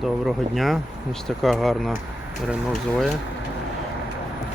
Доброго дня. Ось така гарна Renault Zoe.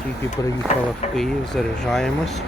Тільки приїхала в Київ, заряджаємось.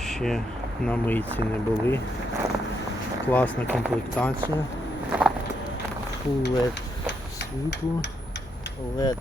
Ще на мийці не були. Класна комплектація. Full LED світло, LED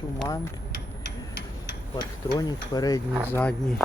туман, парктронік передній, задній,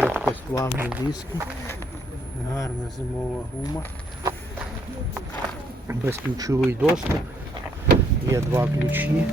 легкосплавні диски, гарна зимова гума безключовий доступ. Є два ключі.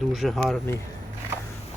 Дуже гарний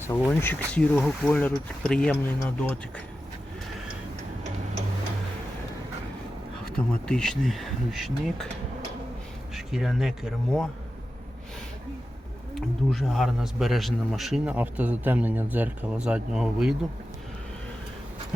салончик сірого кольору, приємний на дотик. Автоматичний ручник, шкіряне кермо. Дуже гарна збережена машина, автозатемнення дзеркала заднього виду,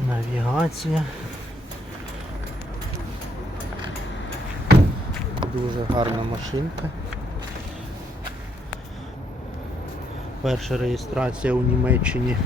навігація. Дуже гарна машинка. Перша реєстрація у Німеччині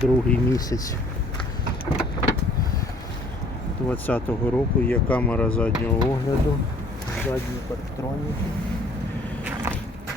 другий місяць 20-го року є камера заднього огляду, задні парктроніки,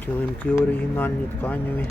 килимки оригінальні тканеві,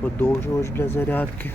подовжувач для зарядки.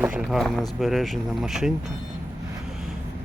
Дуже гарна збережена машинка.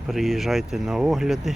Приїжджайте на огляди.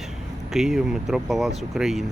Київ, метро Палац України.